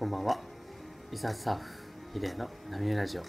こんばんは。リサーチサーフ、ヒデの波のラジオ。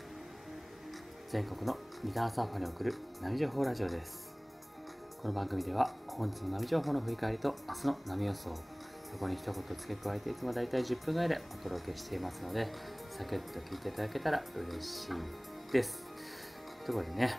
全国のリターサーファーに送る波情報ラジオです。この番組では、本日の波情報の振り返りと明日の波予想、そこに一言付け加えて、いつもだいたい10分ぐらいでお届けしていますので、サクッと聞いていただけたら嬉しいです。ということでね、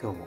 今日も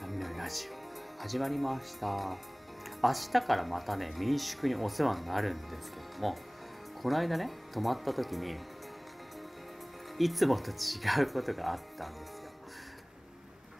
波のラジオ始まりました。明日からまたね、民宿にお世話になるんですけども、この間ね、泊まった時に、いつもと違うことがあったんで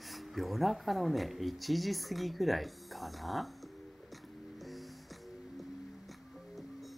すよ。夜中のね、1時過ぎぐらいかな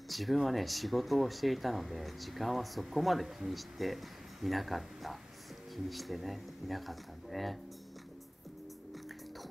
自分はね、仕事をしていたので、時間はそこまで気にしていなかった。気にしてね、いなかったんでね。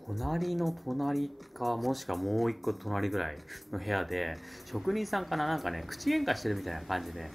隣の隣か、もしくはもう一個隣ぐらいの部屋で、職人さんかななんかね、口喧嘩してるみたいな感じで、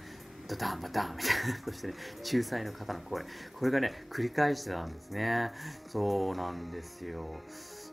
ドタンバタンみたいな、そしてね、仲裁の方の声。これがね、繰り返してたんですね。そうなんですよ。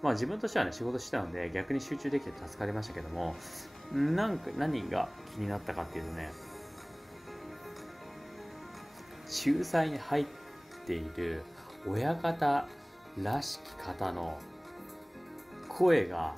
まあ自分としてはね、仕事してたので、逆に集中できて助かりましたけども、なんか、何が気になったかっていうとね、仲裁に入っている親方らしき方の声が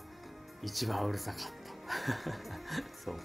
一番うるさかった。そう。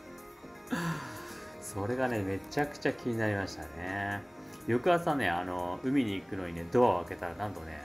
それがね、めちゃくちゃ気になりましたね。翌朝ね、あの、海に行くのにね、ドアを開けたら、なんとね、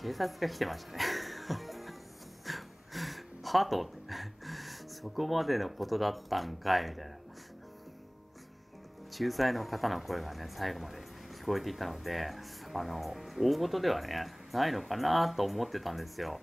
警察が来てましたね。はと思って。そこまでのことだったんかい、みたいな。仲裁の方の声がね、最後まで聞こえていたので、あの、大事ではね、ないのかなと思ってたんですよ。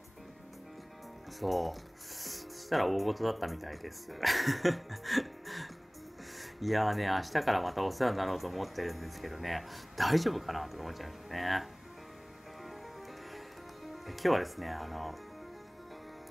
そう。そしたら大事だったみたいです。いやーね、明日からまたお世話になろうと思ってるんですけどね、大丈夫かなとか思っちゃいましたね。今日はですね、あの、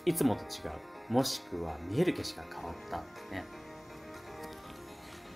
いつもと違う、もしくは見える景色が変わったんでね。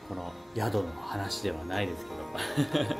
この宿の話ではないですけど。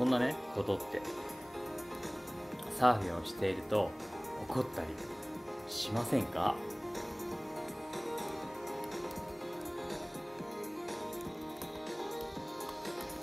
そんなね、ことって、サーフィンをしていると起こったりしませんか？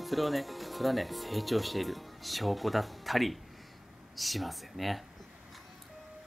それをね、それはね、成長している証拠だったりしますよね。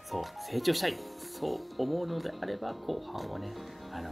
そう、成長したいそう思うのであれば、後半をね、あの、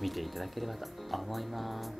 見ていただければと思います。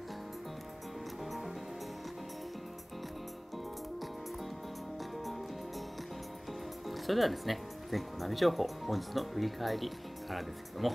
それではですね、全国波情報、本日の振り返りからですけども、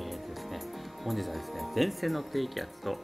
えーとですね、本日はですね、前線の低気圧と、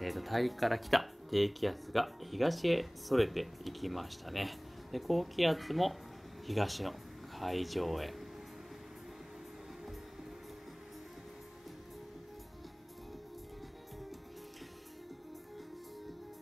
えーと大陸から来た低気圧が東へそれていきましたね。で、高気圧も東の海上へ。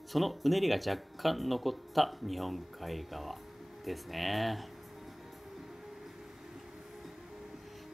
そのうねりが若干残った日本海側ですね。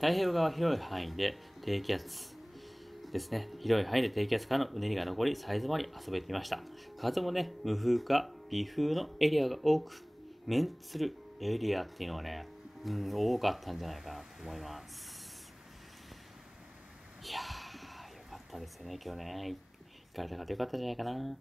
太平洋側広い範囲で低気圧ですね。広い範囲で低気圧からのうねりが残り、サイズまり遊べていました。風もね、無風か微風のエリアが多く、面するエリアっていうのはね、うん、多かったんじゃないかなと思います。いやー、よかったですよね、今日ね。行かれた方よかったんじゃないかな。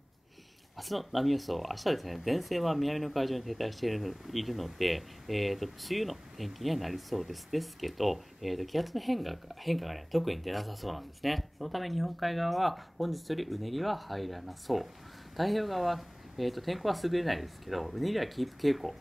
明日の波予想、明日ですね、前線は南の海上に停滞しているのいるので、えーと、梅雨の天気にはなりそうです。ですけど、えーと、気圧の変化が変化がね、特に出なさそうなんですね。そのため日本海側は本日よりうねりは入らなそう。太平洋側は、えーと、天候は優れないですけど、うねりはキープ傾向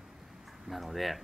なので、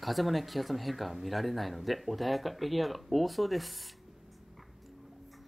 風もね、気圧の変化が見られないので、穏やかエリアが多そうです。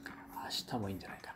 明日もいいんじゃないかな。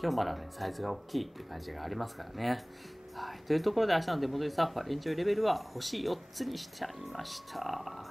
今日まだね、サイズが大きいっていう感じがありますからね。はい。というところで明日の出戻りサーファーエンジョイレベルは星4つにしてありました。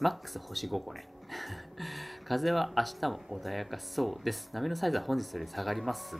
マックス星5個ね。風は明日も穏やかそうです。波のサイズは本日より下がります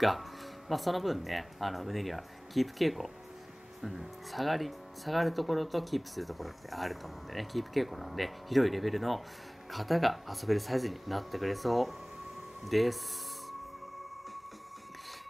が、まあその分ね、あの、うねりはキープ傾向。うん、下がり、下がるところとキープするところってあると思うんでね、キープ傾向なんで、広いレベルの方が遊べるサイズになってくれそうです。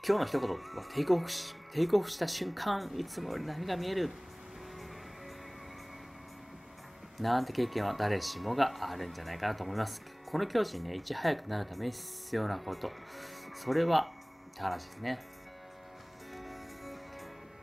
今日の一言はテイクオフし、テイクオフした瞬間、いつもより波が見える？なんて経験は誰しもがあるんじゃないかなと思います。この教師にね、いち早くなるために必要なこと。それは、って話ですね。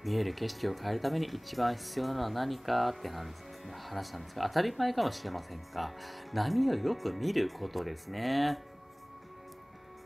見える景色を変えるために一番必要なのは何かって話なんですが、当たり前かもしれませんが、波をよく見ることですね。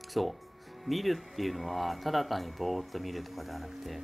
そう。見るっていうのは、ただ単にぼーっと見るとかではなくて、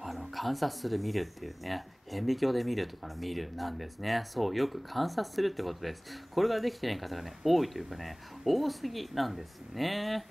あの、観察する見るっていうね、顕微鏡で見るとかの見るなんですね。そう、よく観察するってことです。これができてない方がね、多いというかね、多すぎなんですね。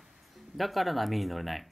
だから波に乗れない。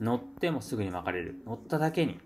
乗ってもすぐに巻かれる。乗っただけに。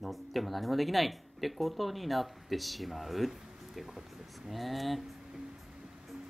乗っても何もできないってことになってしまうってことですね。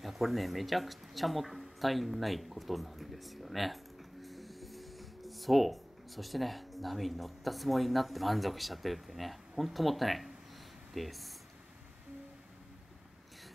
いや、これね、めちゃくちゃもったいないことなんですよね。そう。そしてね、波に乗ったつもりになって満足しちゃってるってね、ほんともったいないです。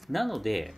なので、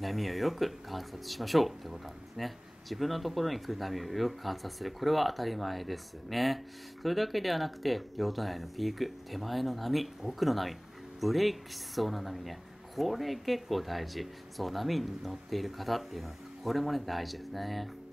波をよく観察しましょうってことなんですね。自分のところに来る波をよく観察する。これは当たり前ですね。それだけではなくて、両隣のピーク、手前の波、奥の波、ブレイクしそうな波ね。これ結構大事。そう、波に乗っている方っていうのは、これもね、大事ですね。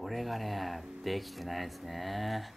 これがね、できてないですね。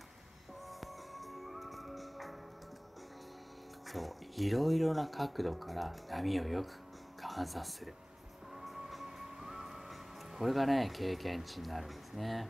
そう、いろいろな角度から波をよく観察する。これがね、経験値になるんですね。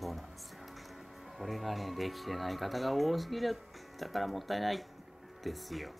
そうなんですよ。これがね、できてない方が多すぎる。だからもったいないですよ。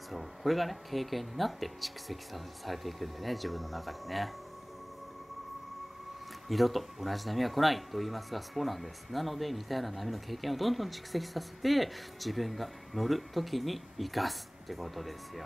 そうこれがね経験になって蓄積されていくんでね自分の中でね。二度と同じ波は来ないと言いますがそうなんです。なので似たような波の経験をどんどん蓄積させて自分が乗る時に生かすってことですよ。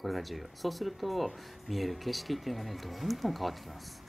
これが重要。そうすると見える景色っていうのがねどんどん変わってきます。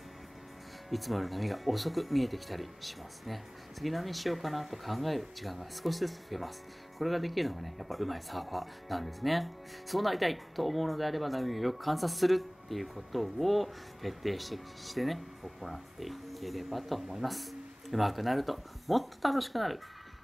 いつもより波が遅く見えてきたりしますね。次何しようかなと考える時間が少しずつ増えます。これができるのがね、やっぱ上手いサーファーなんですね。そうなりたいと思うのであれば、波をよく観察するっていうことを徹底してね、行っていければと思います。上手くなると、もっと楽しくなる。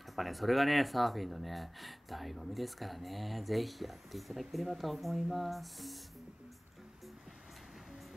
やっぱね、それがね、サーフィンのね、醍醐味ですからね、ぜひやっていただければと思います。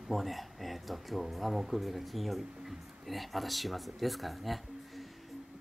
もうね、えっ、ー、と、今日は木曜日が金曜日、でね、また週末ですからね、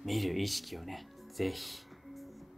見る意識をね、ぜひ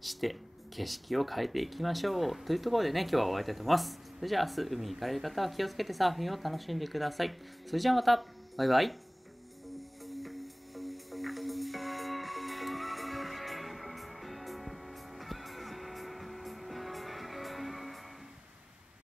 して景色を変えていきましょうというところでね今日は終わりたいと思います。それじゃあ明日海に行かれる方は気をつけてサーフィンを楽しんでください。それじゃあまた。バイバイ。